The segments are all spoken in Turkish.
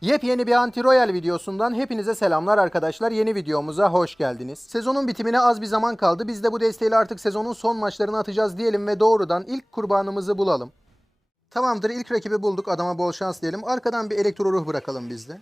Yepyeni bir Anti Royal videosundan hepinize selamlar arkadaşlar. Yeni videomuza hoş geldiniz. Sezonun bitimine az bir zaman kaldı. Biz de bu desteğiyle artık sezonun son maçlarını atacağız diyelim ve doğrudan ilk kurbanımızı bulalım. Tamamdır ilk rakibi bulduk. Adama bol şans diyelim. Arkadan bir elektro ruh bırakalım biz de.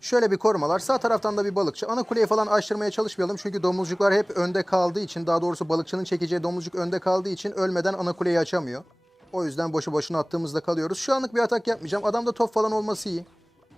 Şöyle bir korumalar. Sağ taraftan da bir balıkçı. Ana kuleyi falan açtırmaya çalışmayalım. Çünkü domuzcuklar hep önde kaldığı için, daha doğrusu balıkçının çekeceği domuzcuk önde kaldığı için ölmeden ana kuleyi açamıyor. O yüzden boşu boşuna attığımızda kalıyoruz. Şu anlık bir atak yapmayacağım. Adamda top falan olması iyi.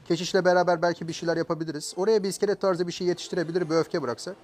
Keşişle beraber belki bir şeyler yapabiliriz. Oraya bir iskelet tarzı bir şey yetiştirebilir, bir öfke bıraksak.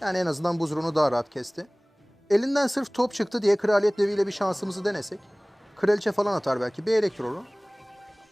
Yani en azından buzruğunu daha rahat kesti. Elinden sırf top çıktı diye kraliyet deviyle bir şansımızı denesek. Kraliçe falan atar belki. Bir elektroru.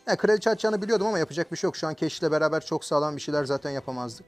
Yani kraliçe atacağını biliyordum ama yapacak bir şey yok. Şu an Keşiş'le beraber çok sağlam bir şeyler zaten yapamazdık.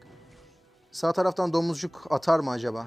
Sağ taraftan domuzcuk atar mı acaba?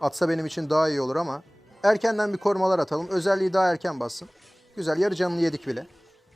Atsa benim için daha iyi olur ama erkenden bir korumalar atalım. Özelliği daha erken bassın. Güzel yarı canını yedik bile.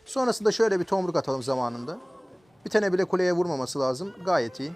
Sonrasında şöyle bir tomruk atalım zamanında. Bir tane bile kuleye vurmaması lazım. Gayet iyi.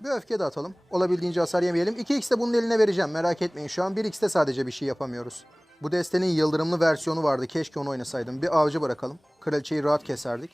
Bir öfke de atalım. Olabildiğince hasar yemeyelim. 2x de bunun eline vereceğim. Merak etmeyin şu an. 1x'te sadece bir şey yapamıyoruz. Bu destenin yıldırımlı versiyonu vardı. Keşke onu oynasaydım. Bir avcı bırakalım. Kraliçeyi rahat keserdik.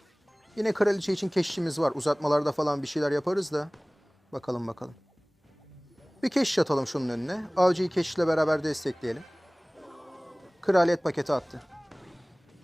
Yine kraliçe için keşişimiz var. Uzatmalarda falan bir şeyler yaparız da. Bakalım bakalım. Bir keşiş atalım şunun önüne. Avcıyı keşişle beraber destekleyelim. Kraliyet paketi attı.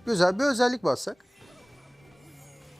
Güzel bir özellik bassak.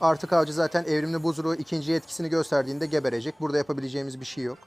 Artık avcı zaten evrimli buzruğu ikinci etkisini gösterdiğinde geberecek. Burada yapabileceğimiz bir şey yok.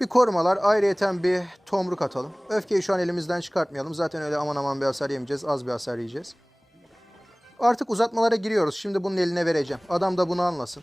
Bir korumalar ayrıyeten bir tomruk atalım. Öfkeyi şu an elimizden çıkartmayalım. Zaten öyle aman aman bir hasar yemeyeceğiz. Az bir hasar yiyeceğiz. Artık uzatmalara giriyoruz. Şimdi bunun eline vereceğim. Adam da bunu anlasın.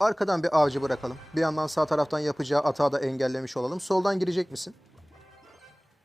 Arkadan bir avcı bırakalım. Bir yandan sağ taraftan yapacağı atağı da engellemiş olalım. Soldan girecek misin?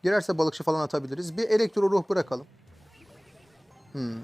Girerse balıkçı falan atabiliriz. Bir elektro ruh bırakalım. Hmm.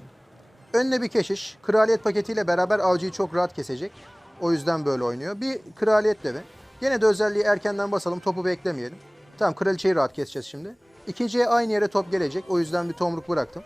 Önüne bir keşiş. Kraliyet paketiyle beraber avcıyı çok rahat kesecek. O yüzden böyle oynuyor. Bir kraliyet devi. Yine de özelliği erkenden basalım. Topu beklemeyelim. Tamam kraliçeyi rahat keseceğiz şimdi. İkinciye aynı yere top gelecek. O yüzden bir tomruk bıraktım.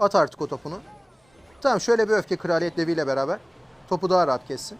At artık o topunu. Tamam şöyle bir öfke kraliyet deviyle beraber. Topu daha rahat kessin.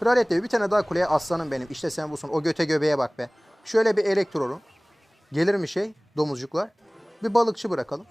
Kraliyet devi bir tane daha kuleye aslanım benim. İşte sen busun. O göte göbeğe bak be. Şöyle bir elektroru. Gelir mi şey? Domuzcuklar. Bir balıkçı bırakalım.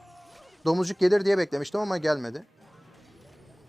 Domuzcuk gelir diye beklemiştim ama gelmedi.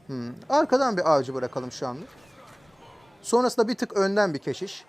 Hmm. Arkadan bir avcı bırakalım şu anlık. Sonrasında bir tık önden bir keşiş.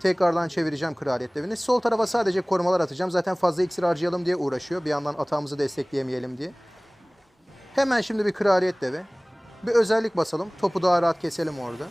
Tekrardan çevireceğim kraliyet devini. Sol tarafa sadece korumalar atacağım. Zaten fazla iksir harcayalım diye uğraşıyor. Bir yandan atağımızı destekleyemeyelim diye. Hemen şimdi bir kraliyet devi. Bir özellik basalım. Topu daha rahat keselim orada.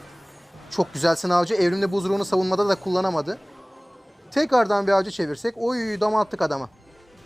Çok güzelsin avcı. Evrimli buzruğunu savunmada da kullanamadı. Tekrardan bir avcı çevirsek. Oy dama attık adama.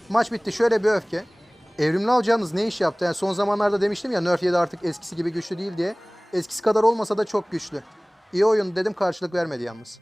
Maç bitti. Şöyle bir öfke. Evrimli avcınız ne iş yaptı? Yani son zamanlarda demiştim ya Nerf 7 artık eskisi gibi güçlü değil diye. Eskisi kadar olmasa da çok güçlü. İyi oyun dedim karşılık vermedi yalnız.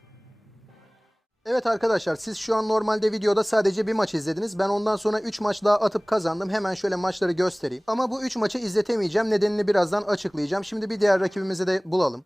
Evet arkadaşlar siz şu an normalde videoda sadece bir maç izlediniz. Ben ondan sonra 3 maç daha atıp kazandım. Hemen şöyle maçları göstereyim. Ama bu 3 maçı izletemeyeceğim. Nedenini birazdan açıklayacağım. Şimdi bir diğer rakibimizi de bulalım.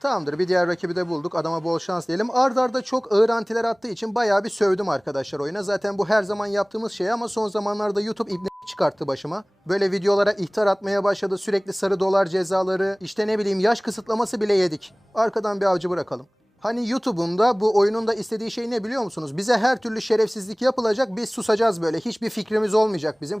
Tamamdır bir diğer rakibi de bulduk. Adama bol şans diyelim. Arda arda çok ağır antiler attığı için bayağı bir sövdüm arkadaşlar oyuna. Zaten bu her zaman yaptığımız şey ama son zamanlarda YouTube ibne çıkarttı başıma. Böyle videolara ihtar atmaya başladı. Sürekli sarı dolar cezaları, işte ne bileyim yaş kısıtlaması bile yedik. Arkadan bir avcı bırakalım. Hani YouTube'un da bu oyunun da istediği şey ne biliyor musunuz? Bize her türlü şerefsizlik yapılacak. Biz susacağız böyle. Hiçbir fikrimiz olmayacak bizim.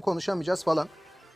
Konuşamayacağız falan.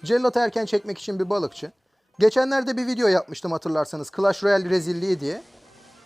Cellat'ı erken çekmek için bir balıkçı. Geçenlerde bir video yapmıştım hatırlarsanız. Clash Royale rezilliği diye.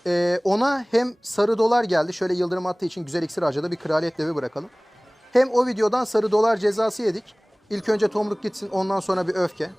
Ee, ona hem sarı dolar geldi. Şöyle yıldırım attığı için güzel iksir harcadı. Bir kraliyet devi bırakalım. Hem o videodan sarı dolar cezası yedik. İlk önce tomruk gitsin ondan sonra bir öfke.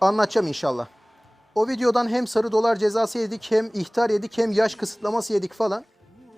Anlatacağım inşallah. O videodan hem sarı dolar cezası yedik hem ihtar yedik hem yaş kısıtlaması yedik falan.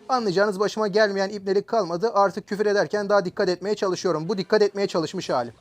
Anlayacağınız başıma gelmeyen ibnelik kalmadı. Artık küfür ederken daha dikkat etmeye çalışıyorum. Bu dikkat etmeye çalışmış halim.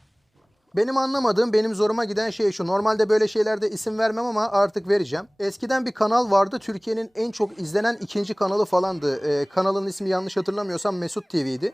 Benim anlamadığım, benim zoruma giden şey şu. Normalde böyle şeylerde isim vermem ama artık vereceğim. Eskiden bir kanal vardı. Türkiye'nin en çok izlenen ikinci kanalı falandı. Ee, kanalın ismi yanlış hatırlamıyorsam Mesut TV'ydi.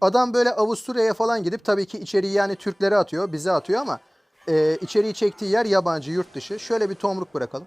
Adam böyle Avusturya'ya falan gidip tabii ki içeriği yani Türklere atıyor, bize atıyor ama e, içeriği çektiği yer yabancı, yurt dışı. Şöyle bir tomruk bırakalım.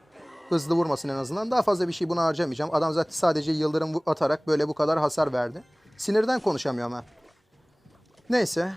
Hızlı vurmasın en azından. Daha fazla bir şey buna harcamayacağım. Adam zaten sadece yıldırım atarak böyle bu kadar hasar verdi. Sinirden konuşamıyorum ha. Neyse.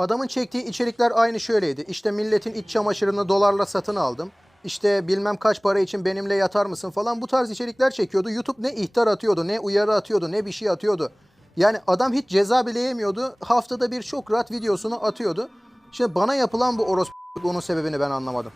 Adamın çektiği içerikler aynı şöyleydi. İşte milletin iç çamaşırını dolarla satın aldım. İşte bilmem kaç para için benimle yatar mısın falan bu tarz içerikler çekiyordu. YouTube ne ihtar atıyordu, ne uyarı atıyordu, ne bir şey atıyordu. Yani adam hiç ceza bile yemiyordu. Haftada bir çok rahat videosunu atıyordu. Şimdi bana yapılan bu orospu Onun sebebini ben anlamadım.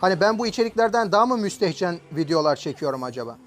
Hani ben bu içeriklerden daha mı müstehcen videolar çekiyorum acaba?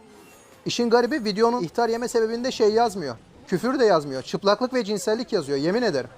İşin garibi videonun ihtar yeme sebebinde şey yazmıyor. Küfür de yazmıyor. Çıplaklık ve cinsellik yazıyor. Yemin ederim.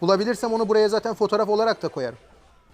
Bulabilirsem onu buraya zaten fotoğraf olarak da koyarım.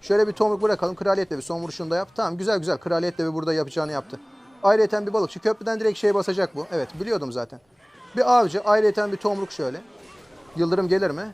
Şöyle bir tomruk bırakalım. Kraliyet devi son vuruşunu da yap. Tamam güzel güzel. Kraliyet devi burada yapacağını yaptı. Ayrıyeten bir balıkçı. Köprüden direkt şeye basacak bu. Evet biliyordum zaten. Bir avcı. Ayrıyeten bir tomruk şöyle. Yıldırım gelir mi?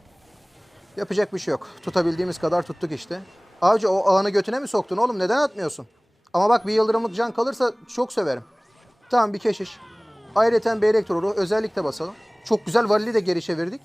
Yapacak bir şey yok. Tutabildiğimiz kadar tuttuk işte. Avcı o ağını götüne mi soktun oğlum? Neden atmıyorsun? Ama bak bir yıldırımlık can kalırsa çok severim. Tamam bir keşiş. Ayrıca bir elektroru özellikle basalım. Çok güzel varili de geri çevirdik.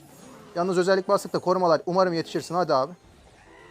Yalnız özellik bastık da korumalar. Umarım yetişirsin hadi abi.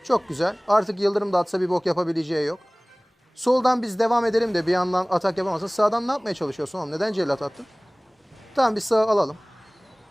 Çok güzel. Artık yıldırım da atsa bir bok yapabileceği yok. Soldan biz devam edelim de bir yandan atak yapamazsın. Sağdan ne yapmaya çalışıyorsun oğlum? Neden cellat attın? Tamam bir sağ alalım.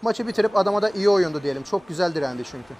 Maçı bitirip adama da iyi oyundu diyelim. Çok güzel direndi çünkü.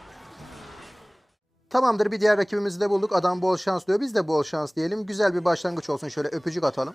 Tamamdır bir diğer rakibimizi de bulduk. Adam bol şans diyor. Biz de bol şans diyelim. Güzel bir başlangıç olsun. Şöyle öpücük atalım.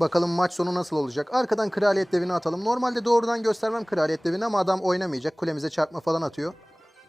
Bakalım maç sonu nasıl olacak. Arkadan kraliyet devini atalım. Normalde doğrudan göstermem kraliyet devini ama adam oynamayacak. Kulemize çarpma falan atıyor.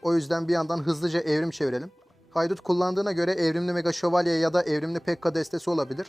O yüzden bir yandan hızlıca evrim çevirelim. Haydut kullandığına göre evrimli mega şövalye ya da evrimli pekka destesi olabilir.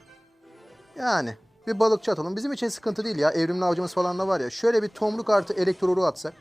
Yani bir balıkçı atalım. Bizim için sıkıntı değil ya. Evrimli avcımız falan da var ya. Şöyle bir tomruk artı elektroru atsak.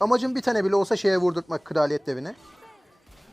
Amacım bir tane bile olsa şeye vurdurtmak kraliyet devine.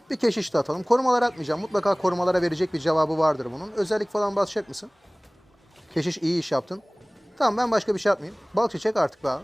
Bir keşiş de atalım. Korumalar atmayacağım. Mutlaka korumalara verecek bir cevabı vardır bunun. Özellik falan basacak mısın? Keşiş iyi iş yaptın. Tamam ben başka bir şey yapmayayım. Balıkçı çek artık be abi.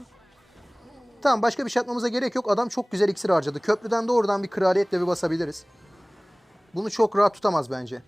Tamam başka bir şey yapmamıza gerek yok. Adam çok güzel iksir harcadı. Köprüden doğrudan bir kraliyet devi basabiliriz. Bunu çok rahat tutamaz bence.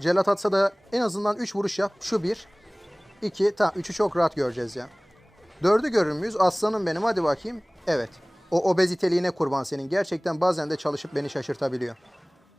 Celat atsa da en azından 3 vuruş yap. Şu 1. 2. Tamam 3'ü çok rahat göreceğiz ya. 4'ü görür müyüz? Aslanım benim hadi bakayım. Evet. O obeziteliğine kurban senin. Gerçekten bazen de çalışıp beni şaşırtabiliyor.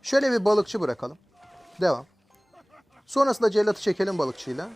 Şöyle bir balıkçı bırakalım. Devam. Sonrasında cellatı çekelim balıkçıyla.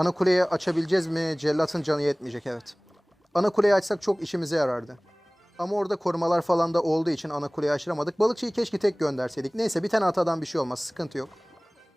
Ana kuleyi açabileceğiz mi? Cellatın canı yetmeyecek evet. Ana kuleyi açsak çok işimize yarardı. Ama orada korumalar falan da olduğu için ana kuleyi aşıramadık. Balıkçıyı keşke tek gönderseydik. Neyse bir tane hatadan bir şey olmaz. Sıkıntı yok.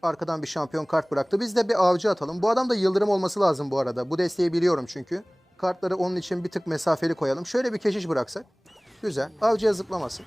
Arkadan bir şampiyon kart bıraktı. Biz de bir avcı atalım. Bu adam da yıldırım olması lazım bu arada. Bu desteği biliyorum çünkü. Kartları onun için bir tık mesafeli koyalım. Şöyle bir keşiş bıraksak. Güzel. Avcıya zıplamasın.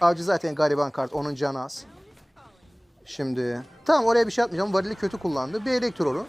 Avcı zaten gariban kart. Onun canı az. Şimdi. Tamam oraya bir şey atmayacağım. Varili kötü kullandı. Bir elektroru.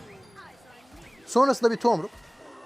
Sonrasında bir tomruk.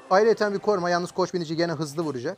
Ayrıca bir koruma. Yalnız koç binici gene hızlı vuracak.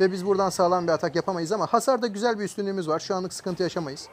Ve biz buradan sağlam bir atak yapamayız ama hasarda güzel bir üstünlüğümüz var. Şu anlık sıkıntı yaşamayız.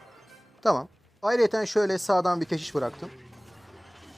Tamam. Ayrıca şöyle sağdan bir keşiş bıraktım.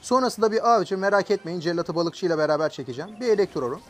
Sonrasında bir avcı merak etmeyin cellatı balıkçıyla beraber çekeceğim. Bir elektroru.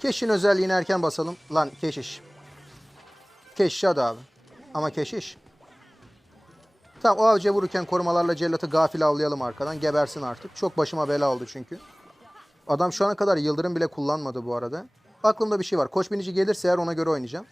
Keşişin özelliğini erken basalım. Lan keşiş. Keşiş hadi abi. Ama keşiş. Tamam o avcıya vururken korumalarla cellatı gafil avlayalım arkadan. Gebersin artık. Çok başıma bela oldu çünkü. Adam şu ana kadar yıldırım bile kullanmadı bu arada. Aklımda bir şey var. Koç binici gelirse eğer ona göre oynayacağım.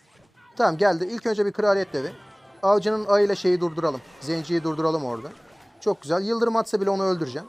Tamam geldi. İlk önce bir kraliyet devi. Avcının ayıyla şeyi durduralım. Zenciyi durduralım orada. Çok güzel. Yıldırım atsa bile onu öldüreceğim.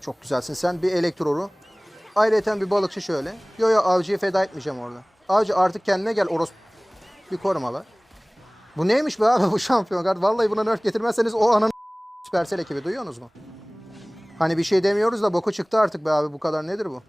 Çok güzelsin sen. Bir elektroru. Ayrıca bir balıkçı şöyle. Yo yo avcıyı feda etmeyeceğim orada. Avcı artık kendine gel oros. Bir korumalar. Bu neymiş be abi bu şampiyon kart. Vallahi buna nerf getirmezseniz o ananı Süpersel ekibi duyuyorsunuz mu? Hani bir şey demiyoruz da boku çıktı artık be abi bu kadar nedir bu?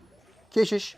Keşiş.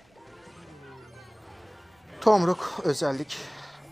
Tomruk özellik.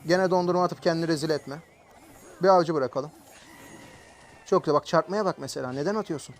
Gene dondurma atıp kendini rezil etme. Bir avcı bırakalım. Çok güzel bak çarpmaya bak mesela. Neden atıyorsun?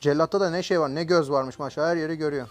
Cellatta da ne şey var ne göz varmış maşallah her yeri görüyor.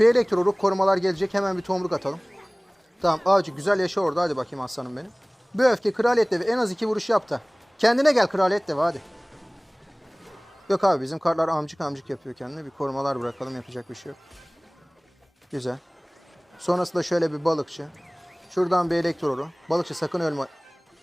Bir elektroluk korumalar gelecek hemen bir tomruk atalım. Tamam avcı güzel yaşa orada hadi bakayım aslanım benim. Bir öfke kraliyet devi en az iki vuruş yaptı. Kendine gel kraliyet devi hadi. Yok abi bizim kartlar amcık amcık yapıyor kendine. Bir korumalar bırakalım yapacak bir şey yok. Güzel. Sonrasında şöyle bir balıkçı. Şuradan bir elektroru. Balıkçı sakın ölme.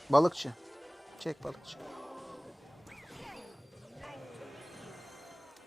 Balıkçı. Çek balıkçı.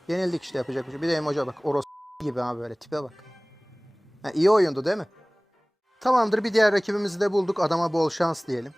Yenildik işte yapacak bir şey. Bir de emoja bak. Oros gibi abi böyle tipe bak. Ha, iyi oyundu değil mi? Tamamdır bir diğer rakibimizi de bulduk. Adama bol şans diyelim.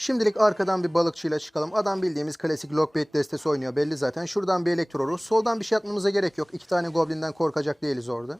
Şimdilik arkadan bir balıkçıyla çıkalım. Adam bildiğimiz klasik lockbait destesi oynuyor belli zaten. Şuradan bir elektroru. Soldan bir şey yapmamıza gerek yok. İki tane goblinden korkacak değiliz orada.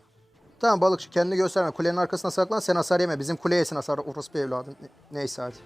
Tamam balıkçı kendini gösterme. Kulenin arkasına saklan sen hasar yeme. Bizim kuleye yesin hasar. Orospu evladım. Ne- Neyse hadi.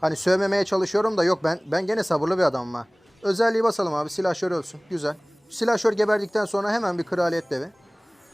Hani sövmemeye çalışıyorum da yok ben ben gene sabırlı bir adamım ha. Özelliği basalım abi. Silahşör ölsün. Güzel. Silahşör geberdikten sonra hemen bir kraliyet devi.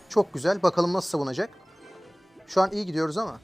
Çok güzel. Bakalım nasıl savunacak. Şu an iyi gidiyoruz ama.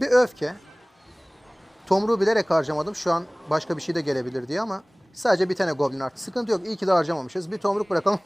Bir öfke. Tomruğu bilerek harcamadım. Şu an başka bir şey de gelebilir diye ama sadece bir tane goblin arttı. Sıkıntı yok. İyi ki de harcamamışız. Bir tomruk bırakalım.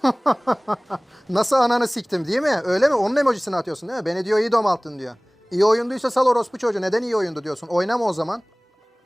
Nasıl ananı siktim değil mi? Öyle mi? Onun emojisini atıyorsun değil mi? Beni diyor iyi domalttın diyor. İyi oyunduysa sal orospu çocuğu. Neden iyi oyundu diyorsun? Oynama o zaman.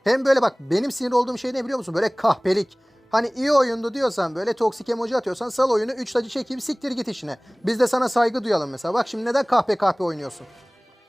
Hem böyle bak benim sinir olduğum şey ne biliyor musun? Böyle kahpelik. Hani iyi oyundu diyorsan böyle toksik emoji atıyorsan sal oyunu 3 tacı çekeyim siktir git işine. Biz de sana saygı duyalım mesela. Bak şimdi neden kahpe kahpe oynuyorsun?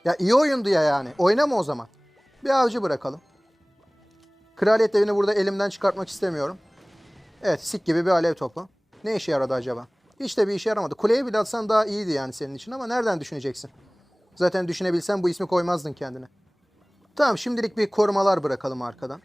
Ya iyi oyundu ya yani. Oynama o zaman. Bir avcı bırakalım. Kraliyet devini burada elimden çıkartmak istemiyorum. Evet sik gibi bir alev topu. Ne işe yaradı acaba? Hiç de bir işe yaramadı. Kuleye bile atsan daha iyiydi yani senin için ama nereden düşüneceksin? Zaten düşünebilsen bu ismi koymazdın kendine. Tamam şimdilik bir korumalar bırakalım arkadan.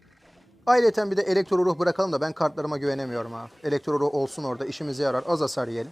Ayrıca bir de elektro ruh bırakalım da ben kartlarıma güvenemiyorum abi. Elektro ruh olsun orada işimize yarar. Az hasar yiyelim.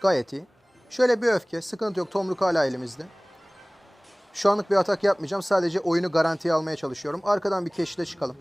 Gayet iyi. Şöyle bir öfke. Sıkıntı yok. Tomruk hala elimizde. Şu anlık bir atak yapmayacağım. Sadece oyunu garantiye almaya çalışıyorum. Arkadan bir keşile çıkalım.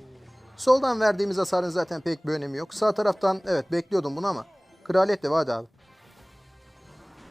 Soldan verdiğimiz hasarın zaten pek bir önemi yok. Sağ taraftan evet bekliyordum bunu ama. Kraliyet devi hadi abi.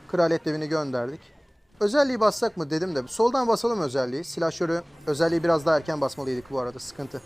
Kraliyet devini gönderdik. Özelliği bassak mı dedim de. Soldan basalım özelliği. Silahşörü özelliği biraz daha erken basmalıydık bu arada. Sıkıntı.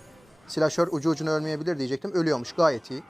Silahşör ucu ucuna ölmeyebilir diyecektim. Ölüyormuş gayet iyi.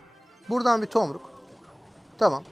Buradan bir tomruk. Tamam.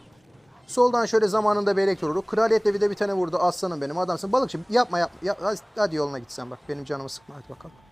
Soldan şöyle zamanında bir elektro ruh. Kraliyet devi de bir tane vurdu. Aslanım benim adamsın. Balıkçı yapma yapma. Ya, hadi yoluna gitsen bak. Benim canımı sıkma hadi bakalım.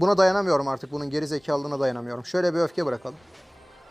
Buna dayanamıyorum artık. Bunun geri zekalılığına dayanamıyorum. Şöyle bir öfke bırakalım.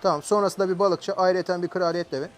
Tamam. Sonrasında bir balıkçı. Ayrıca bir kraliyet devi.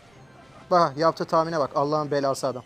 Bak yaptığı tahmine bak. Allah'ın belası adam.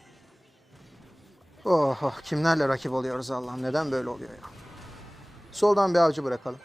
Oh, oh kimlerle rakip oluyoruz Allah'ım. Neden böyle oluyor ya? Soldan bir avcı bırakalım.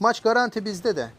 Maç garanti bizde de.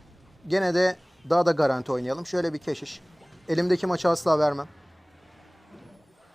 Gene de daha da garanti oynayalım. Şöyle bir keşiş. Elimdeki maçı asla vermem.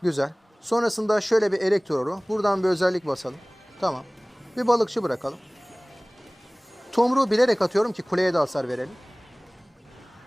Güzel. Sonrasında şöyle bir elektroru. Buradan bir özellik basalım. Tamam. Bir balıkçı bırakalım. Tomruğu bilerek atıyorum ki kuleye de hasar verelim.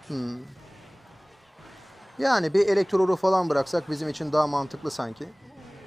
Hmm. Yani bir elektroru falan bıraksak bizim için daha mantıklı sanki.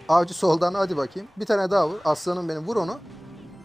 Avcı soldan hadi bakayım. Bir tane daha vur. Aslanım benim vur onu.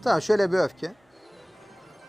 Tamam şöyle bir öfke.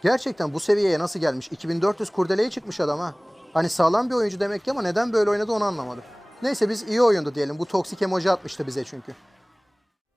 Gerçekten bu seviyeye nasıl gelmiş? 2400 kurdeleye çıkmış adam ha. Hani sağlam bir oyuncu demek ki ama neden böyle oynadı onu anlamadım. Neyse biz iyi oyundu diyelim. Bu toksik emoji atmıştı bize çünkü.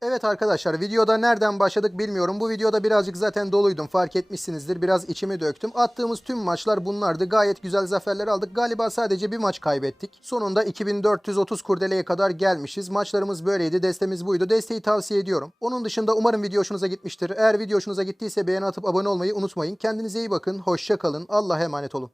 Evet arkadaşlar videoda nereden başladık bilmiyorum. Bu videoda birazcık zaten doluydum fark etmişsinizdir. Biraz içimi döktüm. Attığımız tüm maçlar bunlardı. Gayet güzel zaferler aldık. Galiba sadece bir maç kaybettik. Sonunda 2430 kurdeleye kadar gelmişiz. Maçlarımız böyleydi. Destemiz buydu. Desteği tavsiye ediyorum. Onun dışında umarım video hoşunuza gitmiştir. Eğer video hoşunuza gittiyse beğeni atıp abone olmayı unutmayın. Kendinize iyi bakın. Hoşça kalın. Allah'a emanet olun.